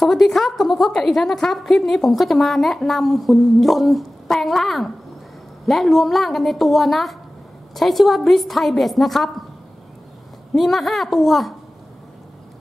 สวัสดีครับกลับมาพบกันอีกแล้วนะครับ คลิปนี้ผมก็จะมาแนะนำหุ่นยนต์แปลงร่าง และรวมร่างกันในตัวนะ ใช้ชื่อว่า b r i s t i b e s นะครับ มีมาห้าตัว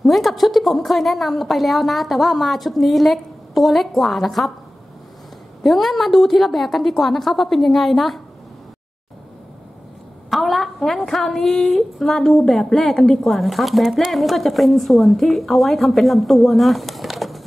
เหมือนกับชุดที่ผมเคยแนะนำไปแล้วนะ แต่ว่ามาชุดนี้เล็กตัวเล็กกว่านะครับ เดี๋ยวงั้นมาดูทีละแบบกันดีกว่านะครับ ว่าเป็นยังไงนะ เอาละงั้นคราวนี้มาดูแบบแรกกันดีกว่านะครับ แบบแรกนี้ก็จะเป็นส่วนที่เอาไว้ทำเป็นลำตัวนะ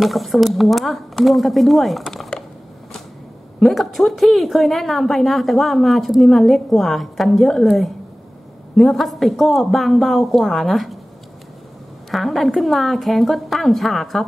บวกกับส่วนหัวรวมกันไปด้วย เหมือนกับชุดที่เคยแนะนำไปนะ แต่ว่ามาชุดนี้มันเล็กกว่ากันเยอะเลย เนื้อพลาสติกก็บางเบากว่านะ หางดันขึ้นมาแขนก็ตั้งฉากครับ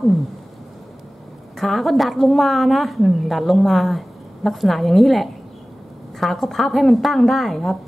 ขาก็ดัดลงมานะดัดลงมา ลักษณะอย่างนี้แหละ ขาก็พับให้มันตั้งได้ครับ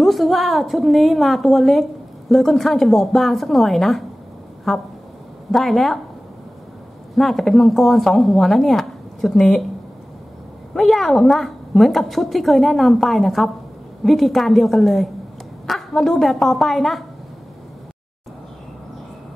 รู้สึกว่าชุดนี้มาตัวเล็ก เลยค่อนข้างจะบอบบางสักหน่อยนะครับ ได้แล้ว น่าจะเป็นมังกรสองหัวนะเนี่ย ชุดนี้ ไม่ยากหรอกนะ เหมือนกับชุดที่เคยแนะนำไปนะครับ วิธีการเดียวกันเลยอะมาดูแบบต่อไปนะ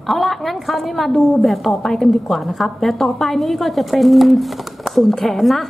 เอาละงั้นคราวนี้มาดูแบบต่อไปกันดีกว่านะครับ แบบต่อไปนี้ก็จะเป็นส่วนแขนนะ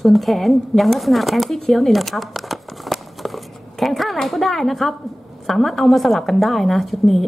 ส่วนแขนอย่างลักษณะแขนสีเขียวนี่แหละครับ แขนข้างไหนก็ได้นะครับ สามารถเอามาสลับกันได้นะ ชุดนี้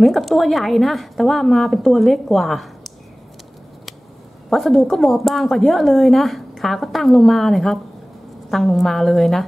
เหมือนกับตัวใหญ่นะ แต่ว่ามาเป็นตัวเล็กกว่า วัสดุก็บอบบางกว่าเยอะเลยนะ ขาก็ตั้งลงมาเลยครับ ตั้งลงมาเลยนะ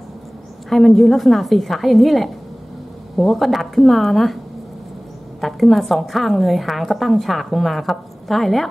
ให้มันยืนลักษณะสี่ขาอย่างนี้แหละ หัวก็ดัดขึ้นมานะ ดัดขึ้นมาสองข้างเลย หางก็ตั้งฉากลงมาครับ ได้แล้ว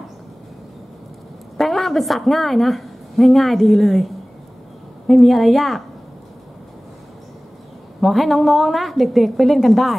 แปลงร่างเป็นสัตว์ง่ายนะ ง่ายๆดีเลย ไม่มีอะไรยากหมอให้น้องๆนะเด็กๆไปเล่นกันได้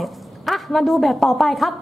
มาดูแบบต่อไปครับ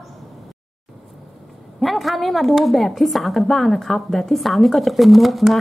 งั้นคราวนี้มาดูแบบที่สามกันบ้างนะครับ แบบที่สามนี่ก็จะเป็นนกนะ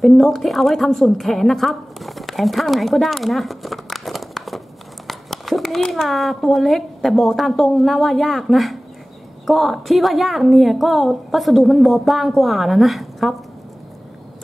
เป็นนกที่เอาไว้ทำส่วนแขนนะครับ แขนข้างไหนก็ได้นะ ชุดนี้มาตัวเล็กแต่บอกตามตรงนะว่ายากนะ ก็ที่ว่ายากเนี่ยก็วัสดุมันบอบบางกว่านะนะครับ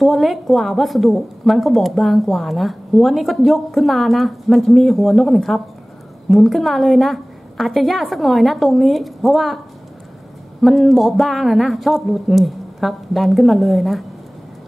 ตัวเล็กกว่าวัสดุมันก็บอบบางกว่านะ หัวนี้ก็ยกขึ้นมานะ มันจะมีหัวนกหนึ่งครับ หมุนขึ้นมาเลยนะ อาจจะยากสักหน่อยนะตรงนี้ เพราะว่ามันบอบบางอะนะชอบหลุดนี่ครับ ดันขึ้นมาเลยนะ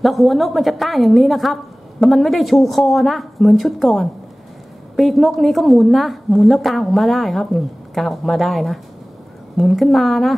แล้วหัวนกมันจะตั้งอย่างนี้นะครับแล้วมันไม่ได้ชูคอนะเหมือนชุดก่อน ปีกนกนี้ก็หมุนนะหมุนแล้วกางออกมาได้ครับกางออกมาได้นะ หมุนขึ้นมานะ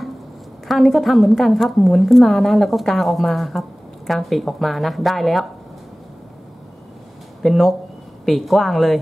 ข้างนี้ก็ทำเหมือนกันครับ หมุนขึ้นมานะ แล้วก็กางออกมาครับ กางปีกออกมานะ ได้แล้ว เป็นนกปีกกว้างเลย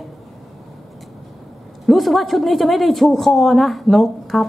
รู้สึกว่าชุดนี้จะไม่ได้ชูคอนะนกครับ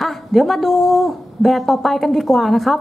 อะเดี๋ยวมาดูแบบต่อไปกันดีกว่านะครับ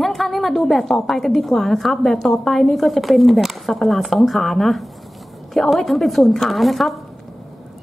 งั้นคราวนี้มาดูแบบต่อไปกันดีกว่านะครับ แบบต่อไปนี่ก็จะเป็นแบบสัตว์ประหลาดสองขานะ ที่เอาไว้ทำเป็นส่วนขานะครับ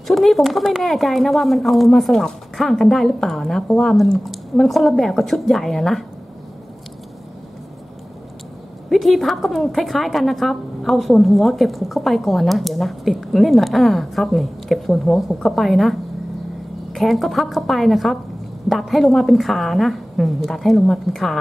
ชุดนี้ผมก็ไม่แน่ใจนะว่ามันเอามาสลับข้างกันได้หรือเปล่านะ เพราะว่ามันมันคนละแบบกับชุดใหญ่อะนะ วิธีพับก็คล้ายๆกันนะครับ เอาส่วนหัวเก็บหุบเข้าไปก่อนนะ เดี๋ยวนะติดนิดหน่อยอ่าครับนี่เก็บส่วนหัวหุบเข้าไปนะ แขนก็พับเข้าไปนะครับ ดัดให้ลงมาเป็นขานะอืมดัดให้ลงมาเป็นขา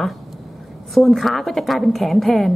ส่วนขาก็จะกลายเป็นแขนแทน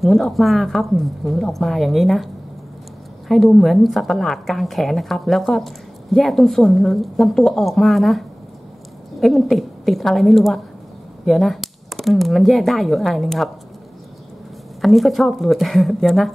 หมุนออกมาครับหมุนออกมาอย่างนี้นะ ให้ดูเหมือนสัตว์ประหลาดกลางแขนนะครับ แล้วก็แยกตรงส่วนลำตัวออกมานะเอ้ยมันติดติดอะไรไม่รู้อะเดี๋ยวนะ อืมมันแยกได้อยู่อันนึงครับ อันนี้ก็ชอบหลุด เดี๋ยวนะ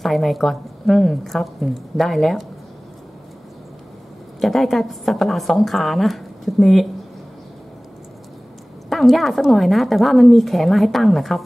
ใส่ใหม่ก่อน อืมครับได้แล้ว จะได้กลายสัตว์ประหลาดสองขานะชุดนี้ ตั้งยากสักหน่อยนะ แต่ว่ามันมีแขนมาให้ตั้งนะครับ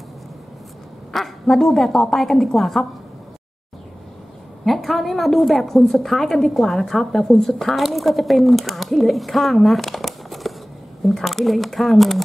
อะมาดูแบบต่อไปกันดีกว่าครับงั้นคราวนี้มาดูแบบหุ่นสุดท้ายกันดีกว่านะครับ แบบหุ่นสุดท้ายนี่ก็จะเป็นขาที่เหลืออีกข้างนะ เป็นขาที่เหลืออีกข้างหนึ่ง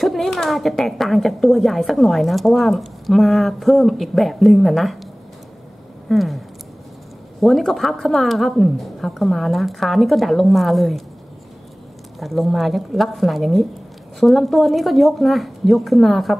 ชุดนี้มาจะแตกต่างจากตัวใหญ่สักหน่อยนะ เพราะว่ามาเพิ่มอีกแบบหนึ่งนะนะหัวนี่ก็พับเข้ามาครับพับเข้ามานะขานี่ก็ดัดลงมาเลย ดัดลงมาลักษณะอย่างนี้ ส่วนลำตัวนี้ก็ยกนะยกขึ้นมาครับ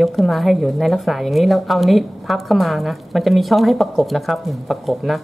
ยกขึ้นมาให้อยู่ในลักษณะอย่างนี้แล้วเอานี้พับเข้ามานะมันจะมีช่องให้ประกบนะครับประกบนะ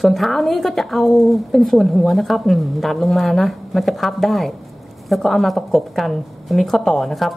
ส่วนเท้านี้ก็จะเอาเป็นส่วนหัวนะครับดัดลงมานะมันจะพับได้ แล้วก็เอามาประกบกันจะมีข้อต่อนะครับ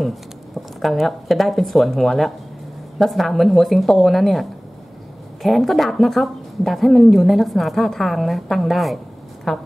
ประกบกันแล้วจะได้เป็นส่วนหัวแล้ว ลักษณะเหมือนหัวสิงโตนะเนี่ย แขนก็ดัดนะครับ ดัดให้มันอยู่ในลักษณะท่าทางนะ ตั้งได้ครับ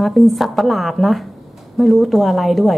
มาเป็นสัตว์ประหลาดนะ ไม่รู้ตัวอะไรด้วย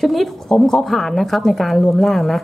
ชุดนี้ผมขอผ่านนะครับ ในการรวมร่างนะ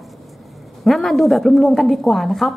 งั้นมาดูแบบรวมๆกันดีกว่านะครับ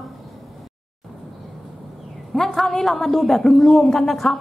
งั้นคราวนี้เรามาดูแบบรวมๆกันนะครับ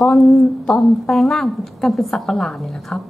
ตอนตอนแปลงร่างกันเป็นสัตว์ประหลาดเนี่ยนะครับ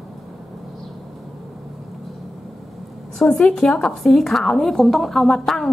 ส่วนสีเขียวกับสีขาวนี่ผมต้องเอามาตั้ง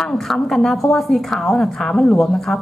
ตั้งค้ำกันนะ เพราะว่าสีขาวนะขามันหลวมนะครับ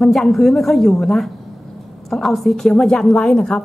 มันยันพื้นไม่ค่อยอยู่นะ ต้องเอาสีเขียวมายันไว้นะครับ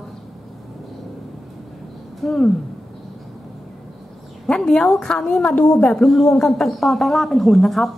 อืมงั้นเดี๋ยวคราวนี้มาดูแบบรวมๆกันเป็นตอนแปลงร่างเป็นหุ่นนะครับ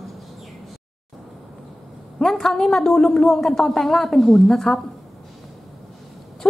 งั้นคราวนี้มาดูรวมๆกันตอนแปลงร่างเป็นหุ่นนะครับ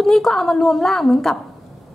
ชุดนี้ก็เอามารวมร่างเหมือนกับ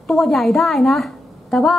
ตัวใหญ่ได้นะ แต่ว่า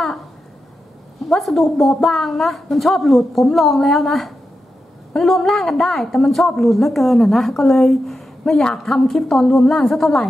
วัสดุบอบบางนะ มันชอบหลุดผมลองแล้วนะ มันรวมร่างกันได้ แต่มันชอบหลุดเหลือเกินอะนะก็เลยไม่อยากทำคลิปตอนรวมร่างสักเท่าไหร่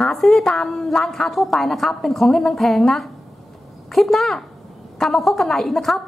หาซื้อตามร้านค้าทั่วไปนะครับ เป็นของเล่นแพงๆนะ คลิปหน้ากลับมาพบกันใหม่อีกนะครับ